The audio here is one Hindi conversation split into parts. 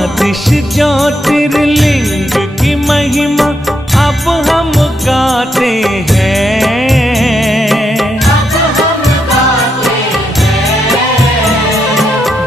आतिश ज्योतिर्लिंग की महिमा अब हम गाते हैं।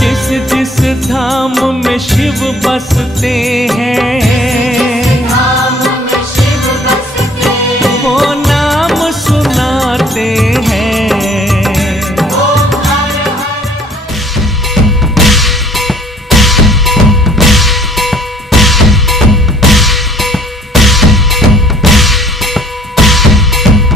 जिस जिस धाम में शिव बसते हैं।